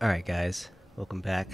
Alright guys, welcome back.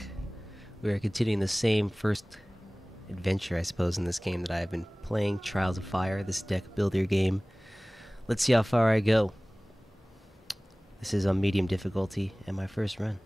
We are continuing the same first adventure, I suppose, in this game that I've been playing, Trials of Fire, this deck builder game. Let's see how far I go. This is on medium difficulty and my first run.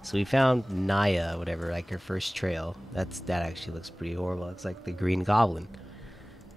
So we found Naya, whatever, like her first trail. That's That actually looks pretty horrible. It's like the Green Goblin.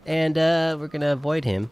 And uh, we're gonna avoid him.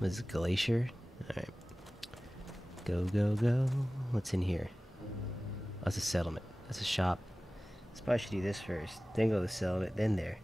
Was it Glacier? Alright. Go, go, go. What's in here? That's a settlement. That's a shop. Let's probably should do this first. Then go to the settlement, then there.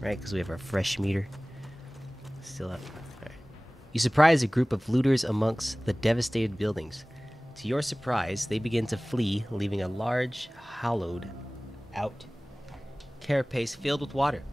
Right? Because we have our fresh meter. Still up. Alright. You surprise a group of looters amongst the devastated buildings. To your surprise, they begin to flee, leaving a large, hollowed out carapace filled with water.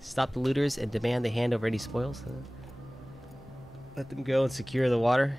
Stop the looters and demand they hand over any spoils. Let them go and secure the water.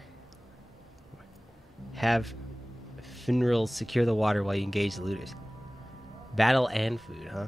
Have funerals secure the water while you engage the looters. Battle and food, huh?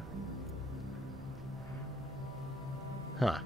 Huh.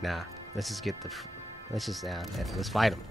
Nah, let's just get the. Let's just uh, let's fight them.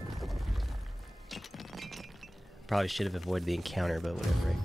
Probably should have avoided the encounter, but whatever. Right?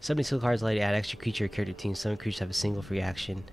72 cards let you add extra creature or character team. Some creatures have a single free action.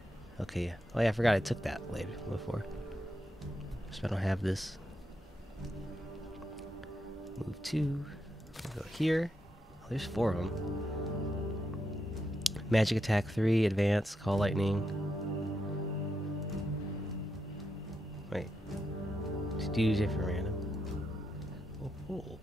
Okay. Oh yeah, I forgot I took that later before. So I don't have this. Move two. Go here. Oh, there's four of them. Magic attack three. Advance. Call lightning. Wait. Just do different random. Oh, cool.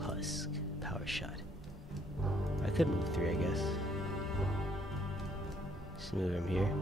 Husk. Power shot. I could move three, I guess. Just move him here.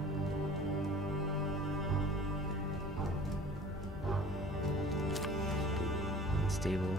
Stable.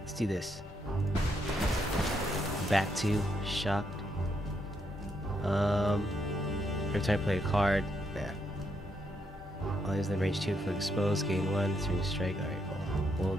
Let's do this. Back to shocked. Um, every time I play a card, nah. All use in range two for expose, gain one, three strike. Alright, well, we'll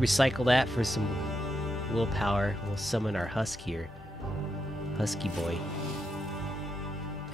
recycle that for some willpower. We'll summon our husk here. Husky boy.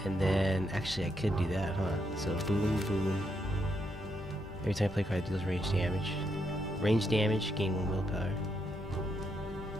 And then, actually, I could do that, huh? So, boom, boom. Every time I play a card, it deals range damage. Range damage, gain one willpower.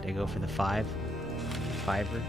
I go for the five? Fiver?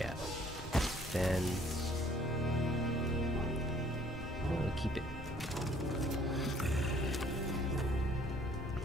Yeah. Then... We'll keep it.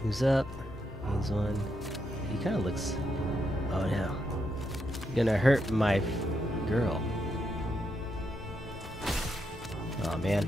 Who's up? He's one. He kind of looks... Oh no. Gonna hurt my girl. Oh man.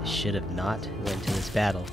I should have not went to this battle.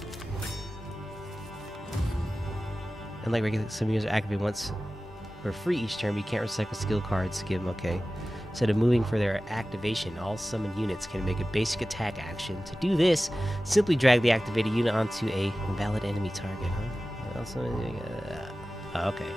Unlike regular, some users activate once for free each turn, but you can't recycle skill cards. Give them okay. Instead of moving for their activation, all summoned units can make a basic attack action. To do this, simply drag the activated unit onto a valid enemy target. Huh? Also, uh, oh, okay.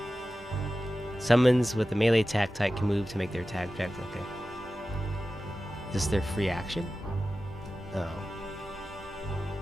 Summons with the melee attack type can move to make their attack check. Okay. This is this their free action? Oh.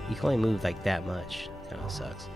You can only move like that much. Kind of sucks.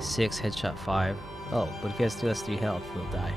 Six, headshot five. Oh, but if he has 2 has 3 health, he'll die.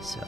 So.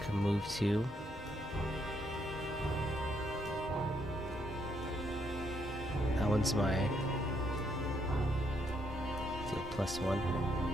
Can move two. That one's my plus one.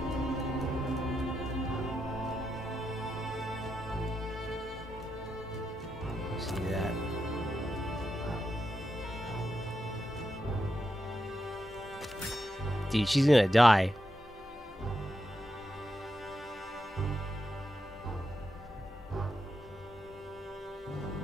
Dude, she's gonna die.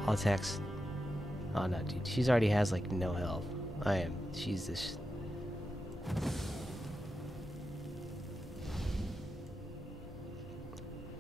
All attacks. Oh no, dude. She's already has like no health. I am. She's this.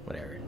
Whatever.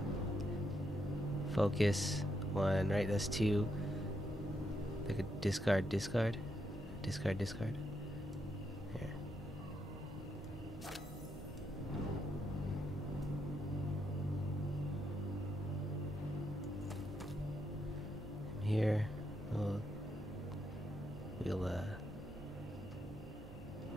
Focus. One, right? That's two. They could discard, discard. Discard, discard.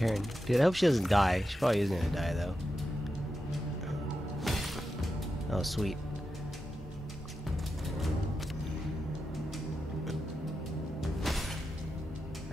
Turn. Dude, I hope she doesn't die. She probably isn't gonna die though. Oh, sweet.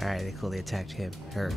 Alright, they cool. They attacked him. Her.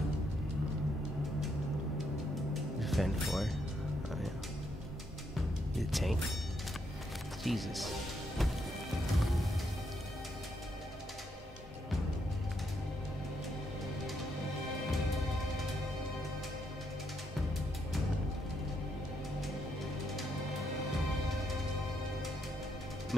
Defend for. Oh, yeah. A tank. Jesus.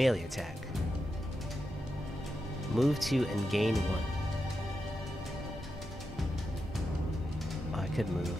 Melee attack. Move to and gain one. I could move.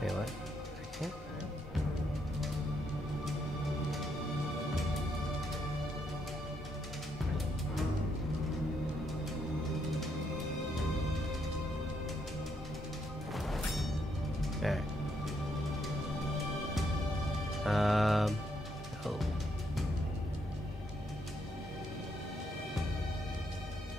Wait, what? I can't?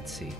See.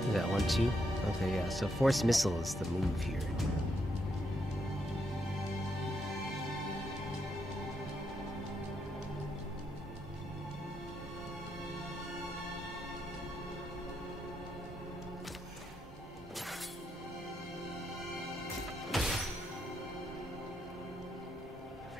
Is that one two? Okay, yeah. So force missile is the move here.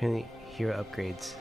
Friendly hero upgrades.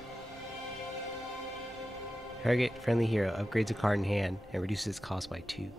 Target friendly hero upgrades a card in hand and reduces its cost by two.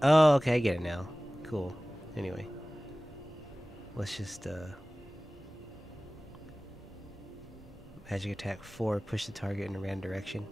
Oh, okay, I get it now. Cool. Anyway, let's just uh, magic attack four. Push the target in a random direction.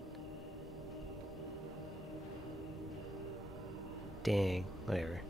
Dang, whatever.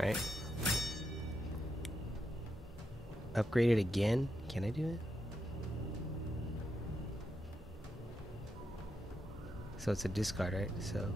Right. Upgrade it again? Can I do it? So it's a discard, right? So.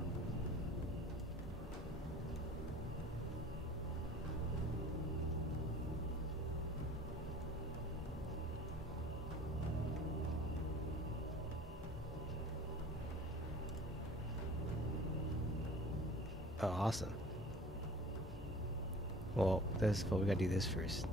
Well, this, but we gotta do this first.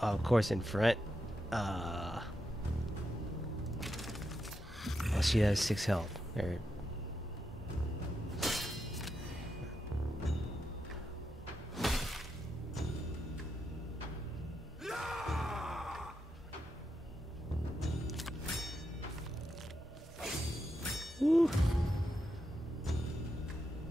Oh, of course, in front. Uh. Oh, she has six health. Alright. Woo.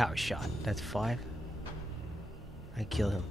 Power shot. That's five. I kill him.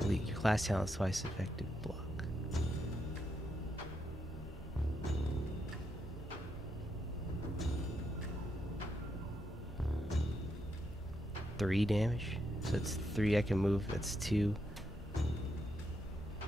Elite. Your class talent twice effective block. Three damage. So it's three I can move. That's two.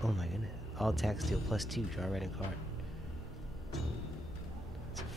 Oh my goodness. All attacks deal plus two. Draw a random card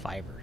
fiber.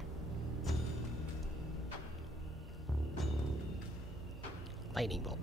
Lightning bolt.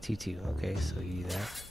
2-2. Okay, so you do that.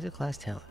Is a class talent?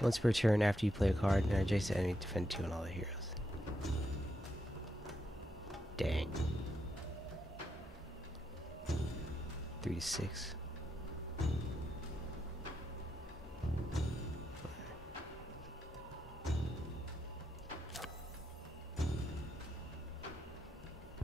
Once per turn after you play a card and adjacent enemy defend two on all the heroes. 36.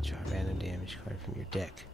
Draw a random damage card from your deck.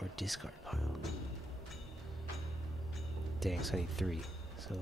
Or discard pile. Dang, so I need three. So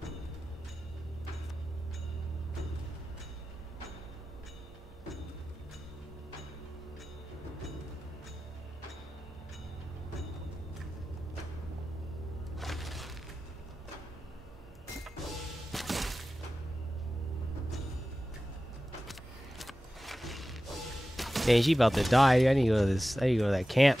Dang, she about to die. I need to go to this. I need to go to that camp.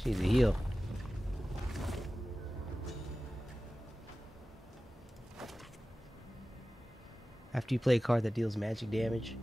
She needs to heal. After you play a card that deals magic damage,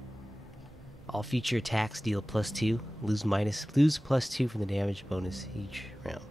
all future attacks deal plus two. Lose minus lose plus two from the damage bonus each round.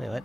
Wait, what?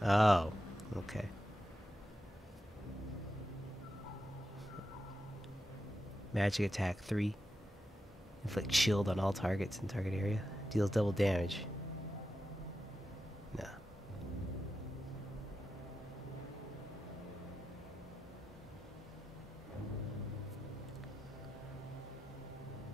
Oh, okay. Magic attack 3. Inflict shield on all targets in target area. Deals double damage. Nah.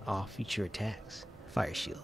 All future attacks. Fire shield.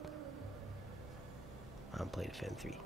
I'm play defend 3.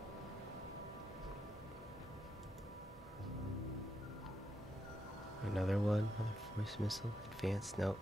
Another one. Another force missile. Advanced. Nope.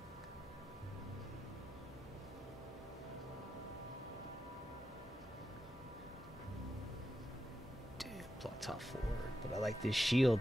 block top forward, but I like this shield.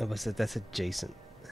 Oh, but that's adjacent. I'm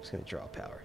just gonna draw power.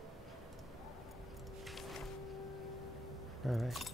Alright.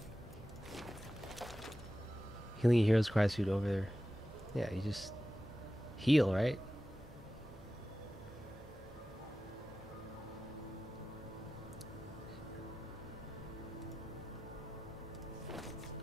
Healing heroes Cry suit over there. Yeah, you just heal, right?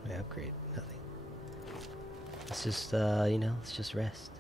Yeah, upgrade. Let's just, uh, you know, let's just rest.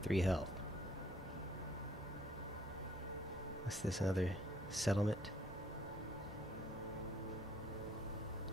Three health. What's this? Another settlement?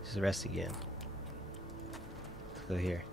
Just rest again. Let's go here.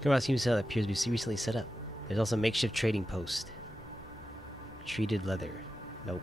Team cell appears to be recently set up. There's also a makeshift trading post. Treated leather. Nope.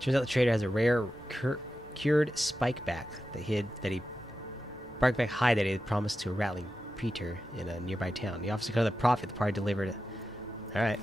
Turns out the trader has a rare cur cured spikeback that he had, that he spikeback hide that he had promised to a rattling preacher in a nearby town. The officer cut the profit the party delivered. All right.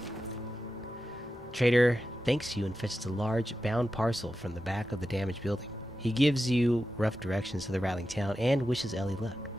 Trader thanks you and fetches a large bound parcel from the back of the damaged building. He gives you rough directions to the rattling town and wishes Ellie luck.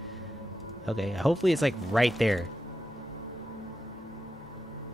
Okay, hopefully it's like right there.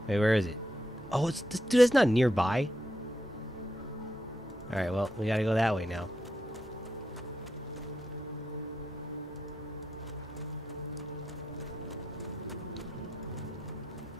Wait, where is it? Oh, it's dude. That's not nearby. All right, well, we gotta go that way now.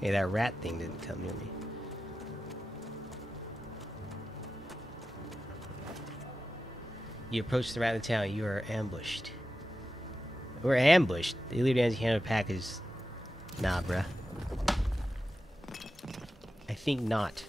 Hey, that rat thing didn't come near me. You approach the rat in the town. You are ambushed. We're ambushed. The illegal anti-handed package. Nah, bruh. I think not.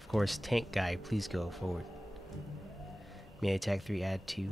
Of course, tank guy, please go forward. May I attack 3, add 2.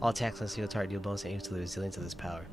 All attacks on single target deal bonus and to the resilience of this power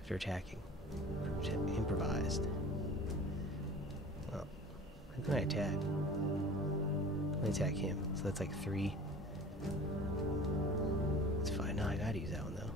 after attacking. Improvised. Well, can I attack? Let me attack him. So that's like three. It's fine. No, I gotta use that one though.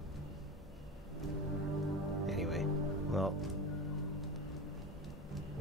Anyway, well,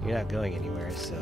you're not going anywhere, so.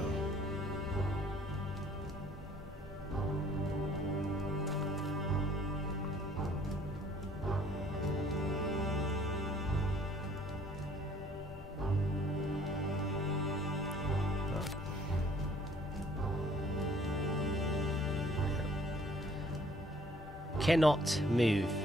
Cannot move.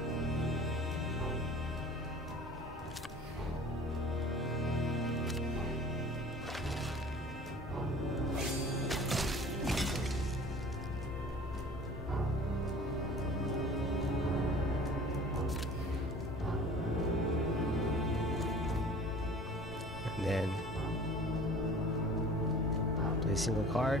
Single card.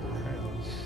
Just-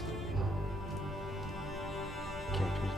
Characters.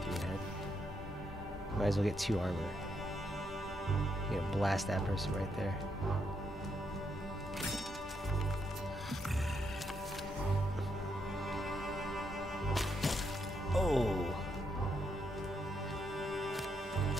Might as well get two armor. You know, blast that person right there. Oh.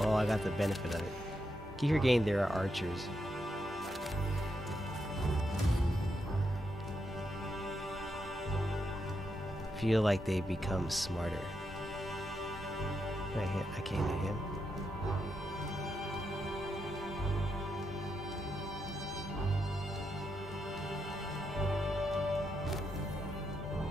Oh, I got the benefit of it. Your game there are archers. Feel like they become smarter. Can I hit? I can't hit him.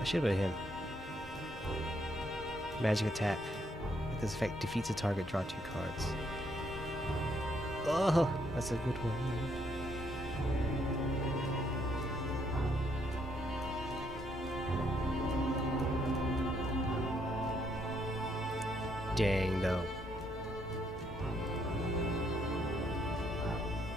I should have hit him. Magic attack. If this effect defeats a target, draw two cards. Oh, that's a good one.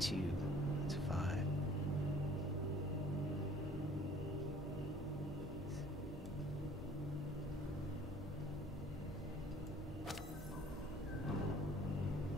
Two, it's five.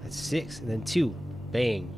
That's six, and then two, bang.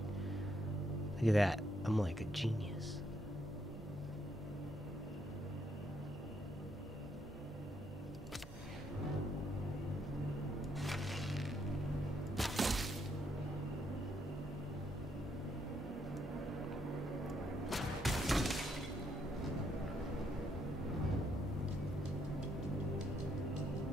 Look at that. I'm like a genius.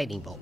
Lightning bolt.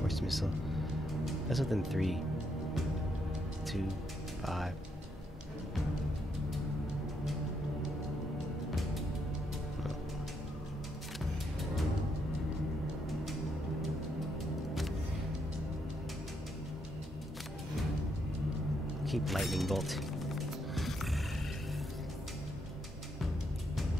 Force missile. That's within three, two,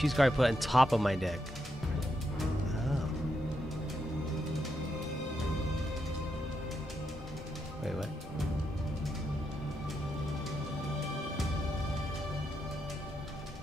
Choose card to put on top of my deck. Oh. Wait, what?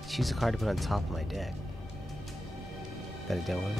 Choose a card to put on top of my deck. Got a demo.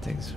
Take this.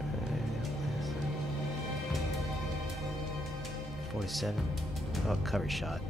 47. Oh, cover shot.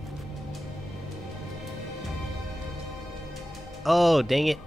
Oh, dang it.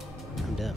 I'm dumb.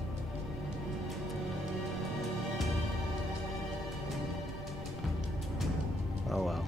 Oh, well.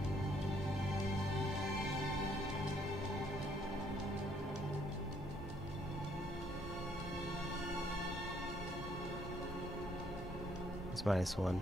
It's minus one.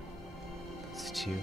It's two.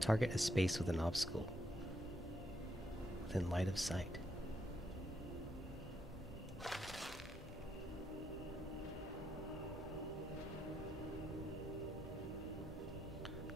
Target a space with an obstacle. Within light of sight.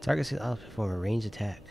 Target will uh, perform a range attack.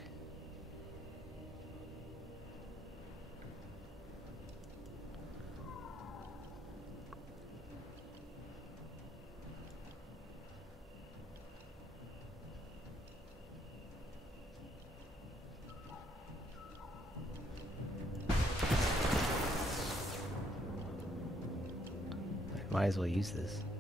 Might as well use this.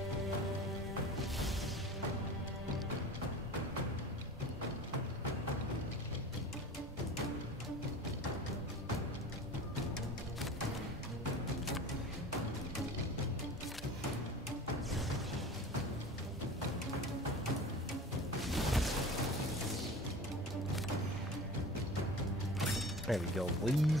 There we go, please.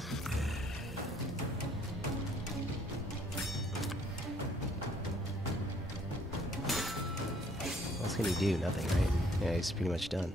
What's he do? Nothing, right? Yeah, he's pretty much done.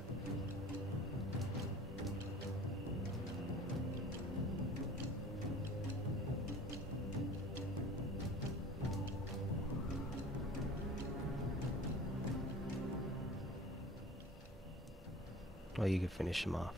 Well, you can finish him off.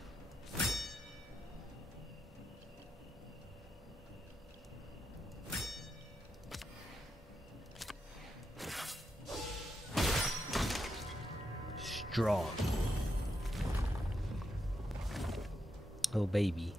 Oh baby.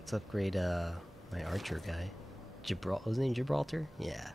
Let's upgrade uh my archer guy. Gibraltar was his name Gibraltar? Yeah.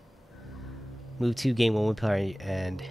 Move two, gain one power and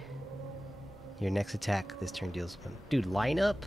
your next attack this turn deals one. Dude, line up?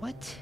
What?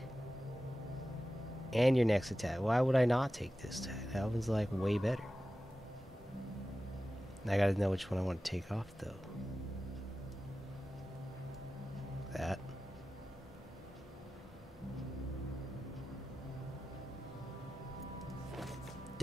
And your next attack. Why would I not take this attack? That one's like way better. I gotta know which one I want to take off though.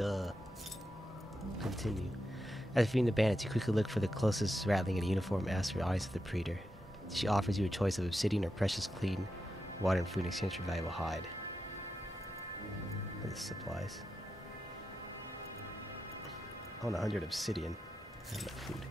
Duh. Continue. As defeating the bandits, you quickly look for the closest rattling in a uniform ask for eyes of the praetor. She offers you a choice of obsidian or precious clean water and food in exchange for valuable hide. This supplies. I want 100 obsidian. And no food.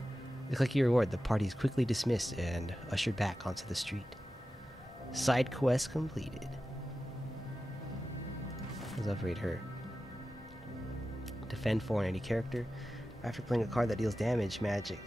It's like your reward. The party is quickly dismissed and ushered back onto the street. Side quest completed. Let's upgrade her. Defend for any character. After playing a card that deals damage, magic.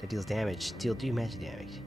That deals damage, deal do magic damage.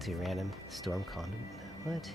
To random storm condom. What?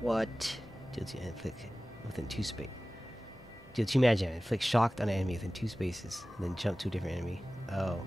What? Deal two inflict within two space. Deal two magic damage. Inflict shocked on an enemy within two spaces. And then jump to a different enemy. Oh.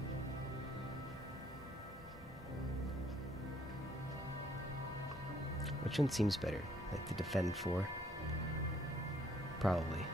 Which one seems better? Like the defend four? Probably.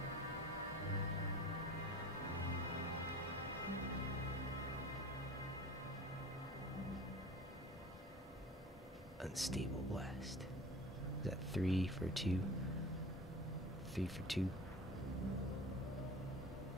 Unstable blast. Is that three for two? Three for two.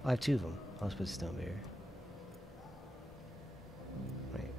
I have two of them. I'll just put stone barrier. Right.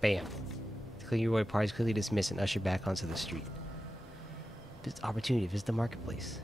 Bam. Clear your way parties quickly dismiss and usher back onto the street. This opportunity to visit the marketplace.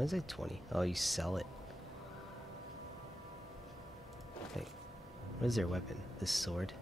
Is that it 20? Oh, you sell it. Wait, what is their weapon? This sword.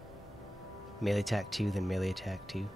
Melee attack 2, then melee attack 2.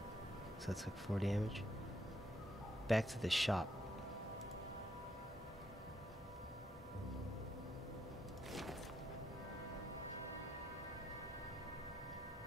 So that's like 4 damage. Back to the shop.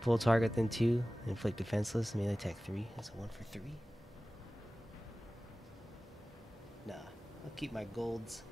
Full target, then 2. Inflict defenseless, melee attack 3. That's a 1 for 3. Nah, I'll keep my golds.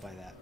Buy that.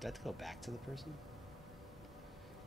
Do I have to go back to the person?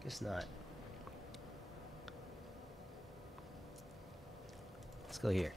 Guess not. Let's go here.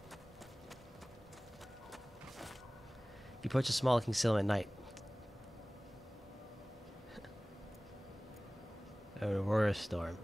You approach a small looking cell at night. An aurora storm.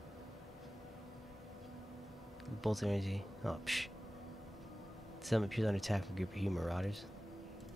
Bolt energy. Oh, psh. Some appears under attack from a group of human marauders.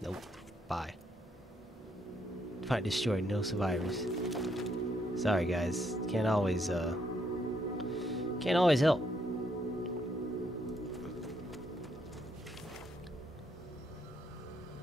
Nope. Bye. Fight destroyed. No survivors. Sorry, guys. Can't always, uh... Can't always help.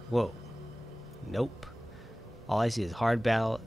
Whoa. Nope. All I see is hard battle,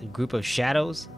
a group of shadows.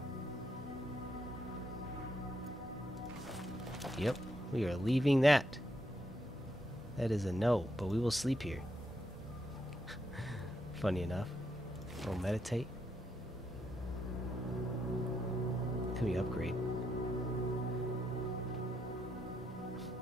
Yep, we are leaving that. That is a no, but we will sleep here. Funny enough. We'll meditate. Can we upgrade?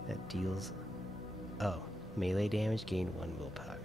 That deals... Oh, melee damage, gain one willpower.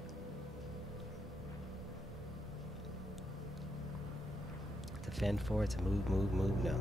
Defend for to move, move, move. No.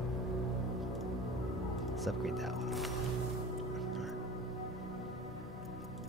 Let's upgrade that one.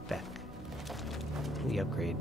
Back. We upgrade.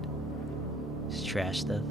Just trash stuff.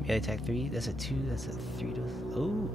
Melee attack 3. That's a 2. That's a 3 to. Oh.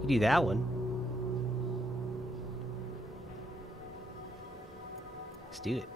You do that one. Let's do it.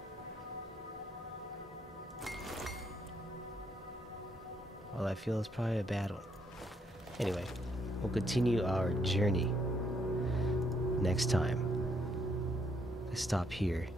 Well, I feel it's probably a bad one. Anyway, we'll continue our journey next time. Let's stop here.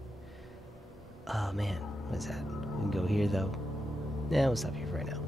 Oh man, what is that? We can go here though. Nah, we'll stop here for right now.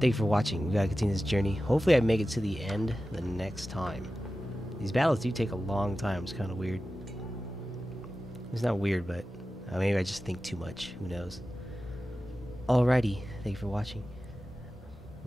Thank you for watching. We gotta continue this journey. Hopefully I make it to the end the next time. These battles do take a long time. It's kind of weird. It's not weird, but uh, maybe I just think too much. Who knows? Alrighty. Thank you for watching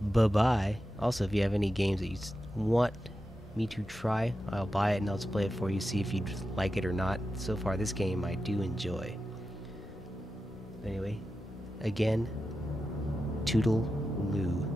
bye bye. Also, if you have any games that you want me to try, I'll buy it and I'll play it for you, see if you like it or not. So far, this game I do enjoy. Anyway, again, Toodle.